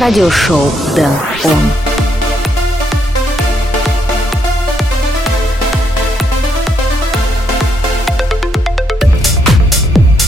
радиошоу Дэн Он.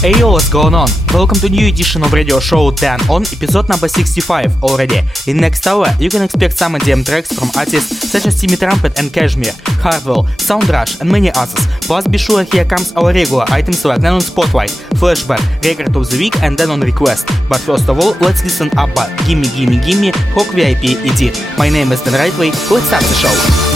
Hey yo, what's going on? Welcome to new edition of radio show Dan On episode number 65 already. In next hour, you can expect some EDM tracks from artists such as Timmy Trumpet and KSHMR, Hardwell, Soundrush and many others. Plus be sure here comes our regular items like Dan On Spotlight, Flashback, Record of the Week and Dan On Request. But first of all, let's listen ABBA, Gimme Gimme Gimme, Hawk VIP Edit. My name is Dan Rightway, let's start the show.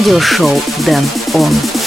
Радиошоу Дэн Он.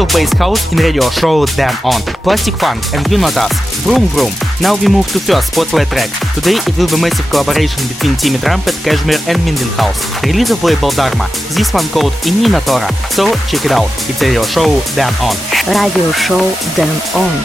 Sound of bass house in radio show Dan On, Plastik Funk and Younotus, Vroom Vroom. Now we move to first spotlight track. Today it will be massive collaboration between Timmy Trumpet, KSHMR and Minden House. Release of label Dharma. This one called Inina Tora. So check it out. It's radio show Dan On. Radio show Dan On.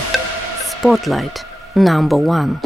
Spotlight number one.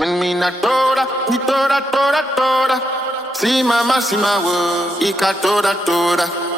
Si mama si mawo, ika tora tora.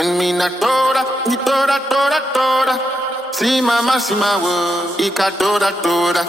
When me not tora, ni tora tora tora. Si mama si mawo, ika tora tora.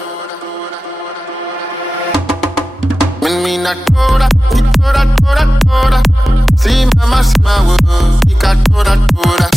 When me not tora, ni tora tora tora. Si mama si mawo, ika tora tora.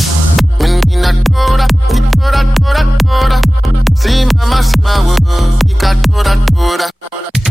When me not tora, ni tora tora tora. Si mama si mawo, ika tora tora.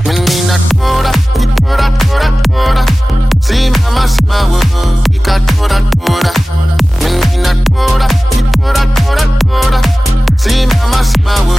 When me not tora, ni tora tora tora. Si mama si mawo, ika tora tora. When me not tora, ni tora tora tora. Si mama si mawo,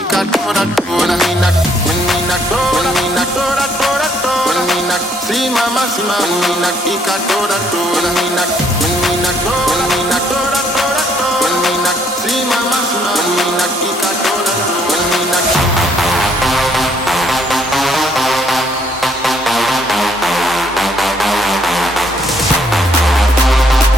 ika tora tora. When me not, when me not tora, when me not tora tora tora. When me not, si mama si mawo, when me not ika tora tora. When me not, when me not tora, when me not tora tora tora. When me not, si mama si mawo, when me not ika tora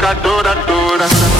ika tora tora.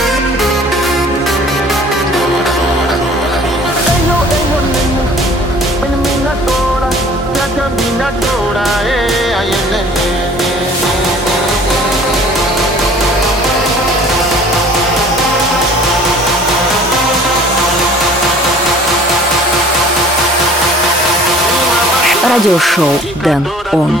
Радиошоу Дэн Он.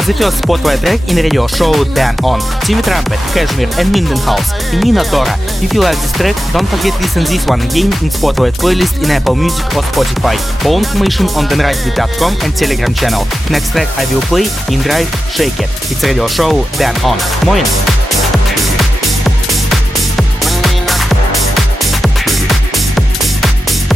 Was the first spotlight track in radio show Dan On. Timmy Trumpet, KSHMR and Minden House. Nina Tora. If you like this track, don't forget to listen this one again in Spotlight playlist in Apple Music or Spotify. All information on danrightbeat.com and Telegram channel. Next track I will play in Drive Shake It. It's radio show Dan On. Moin!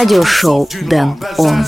Радиошоу Дэн Он.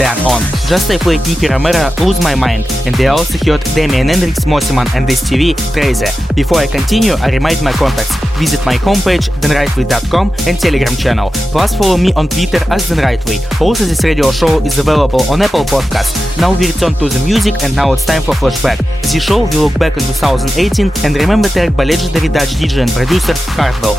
Dan On. Just I played Nicky Romero, Lose My Mind, and they also heard Damien N-Drix, Mosimann, and this TV, Crazy. Before I continue, I remind my contacts. Visit my homepage, danrightway.com and Telegram channel. Plus follow me on Twitter as thenrightway. Also this radio show is available on Apple Podcasts. Now we return to the music and now it's time for flashback. The show we look back in 2018 and remember track by legendary Dutch DJ and producer Hardwell,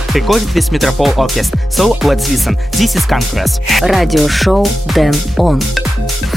recorded with Metropole Orchestra. So let's listen. This is Conquest. Radio show Dan On.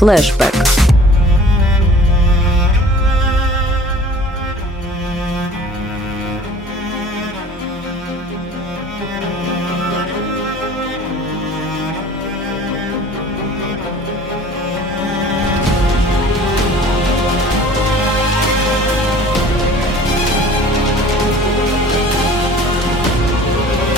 Флэшбэк.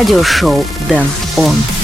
Радиошоу Дэн Он.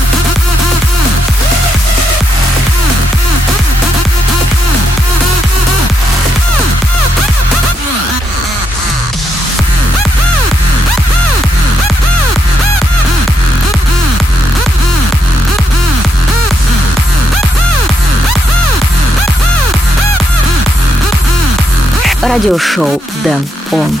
Радиошоу Дэн Он.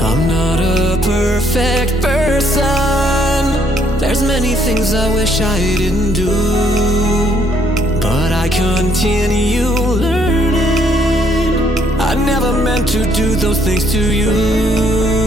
I'm not a perfect person. There's many things I wish I didn't do. But I continue learning. I never meant to do those things to you.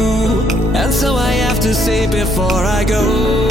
So I have to say before I go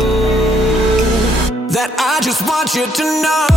that I just want you to know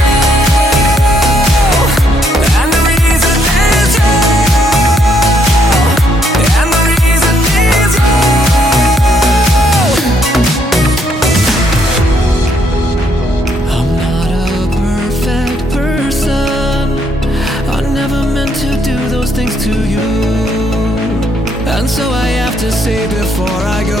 And so I have to say before I go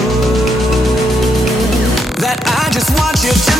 that I just want you to.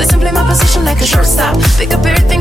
They simply my position like a shortstop. Pick up everything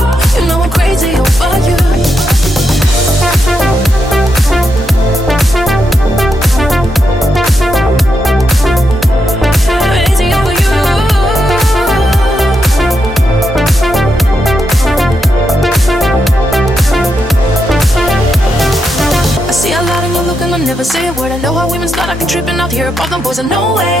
them boys are no way.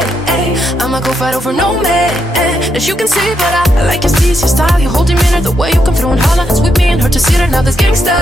I'ma go fight over no man. As you can see, but I, I like your steez, your style, your whole demeanor, the way you come through and holler. It's with me and her to see her now. This gangsta,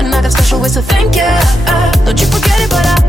and I got special ways to thank you. Don't Don't you forget it, but I.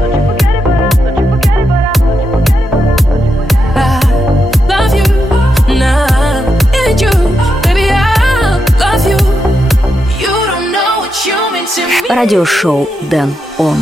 Радиошоу Дэн Он.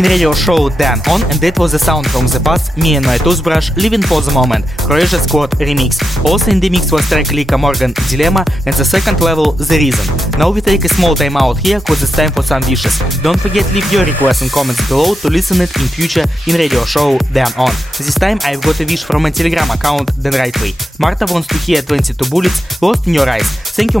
in radio show Dan On, and that was the sound from the past, me and my toothbrush living for the moment, Croatia Squad remix. Also in the mix was track Lika Morgan Dilemma and the second level The Reason. Now we take a small time out here cause it's time for some wishes. Don't forget leave your requests and comments below to listen it in future in radio show Dan On. This time I've got a wish from my telegram account Dan Rightway. Marta wants to hear 22 bullets lost in your eyes. Thank you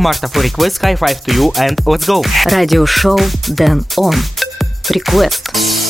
Marta for request, high five to you and let's go! Radio show Dan On. Request.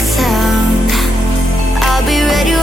Sound. I'll be ready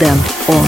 Дэн Он.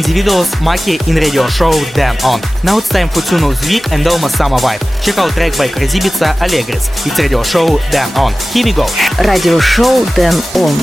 Individuals, Maki in radio show Dan On. Now it's time for Tune of the Week and almost Summer Vibe. Check out track by Crazy Ibiza Allegris. It's radio show Dan On. Here we go. Радиошоу Дэн Он.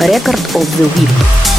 Record of the Week.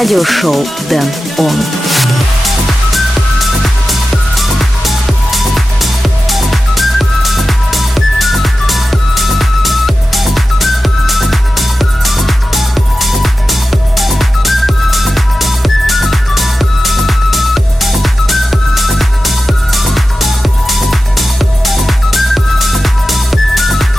Радиошоу Дэн Он.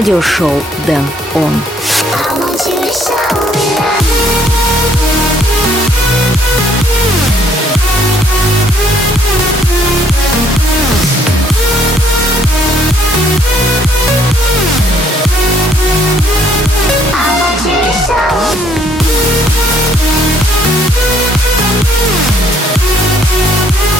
радиошоу «Дэн».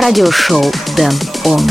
радиошоу Дэн Он.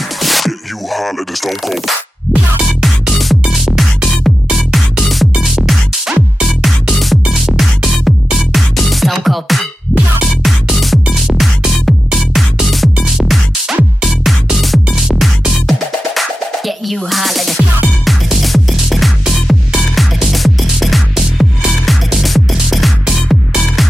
You.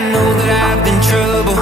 Know that I've been trouble,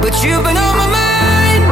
but you've been on my mind.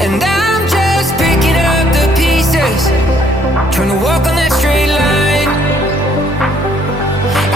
And I'm just picking up the pieces, trying to walk on that straight line.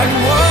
I'd walk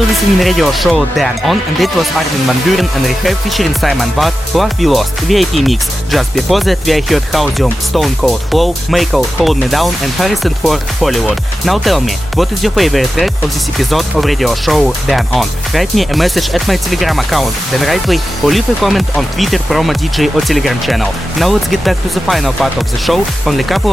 Still listening radio show Dan On and it was Armin van Buuren and R3HAB featuring Simon Ward, Love We Lost, VIP Mix. Just before that we heard Hausium, Stone Cold Flow, Michael, Hold Me Down and Harrison Ford, Hollywood. Now tell me, what is your favorite track of this episode of radio show Dan On? Write me a message at my telegram account, Dan Rightway, or leave a comment on Twitter, Promo DJ or Telegram channel. Now let's get back to the final part of the show, only a couple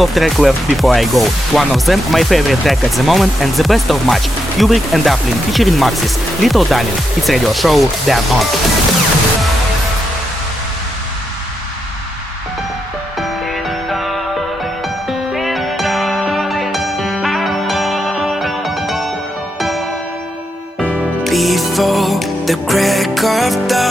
of tracks left before I go. One of them my favorite track at the moment and the best of much, Kubrick and Dublin featuring Maxis, Little Darling. It's radio show Dan On.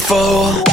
For.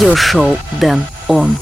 Радиошоу Дэн Он.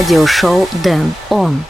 Radio Show Dan On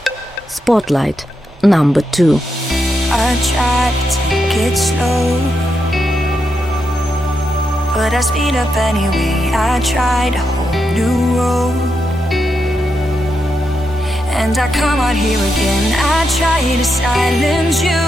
Spotlight number two. I tried to get slow, but I speed up anyway. I tried a whole new road, and I come out here again. I try to silence you.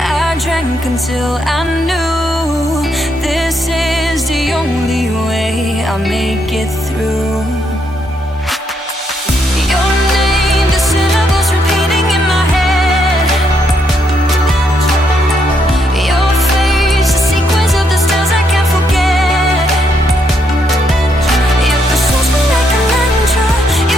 I drank until I knew this is the only way I'll make it through.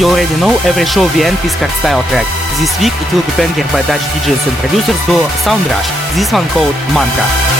You already know, every show we end with hardstyle track. This week it will be banger by Dutch DJs and producers duo Sound Rush, This one called Mantra.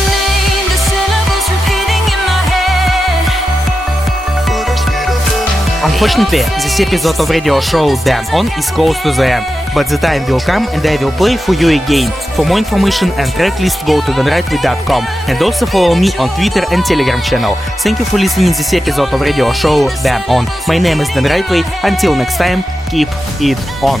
Unfortunately, this episode of radio show Dan On is close to the end, but the time will come and I will play for you again. For more information and track list, go to danrightway.com and also follow me on Twitter and Telegram channel. Thank you for listening to this episode of radio show Dan On. My name is Dan Rightway. Until next time, keep it on.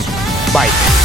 Bye.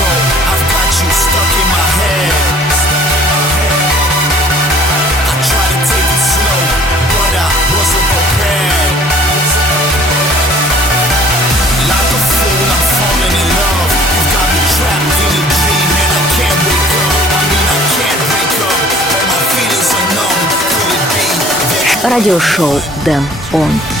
Радиошоу Дэн Он.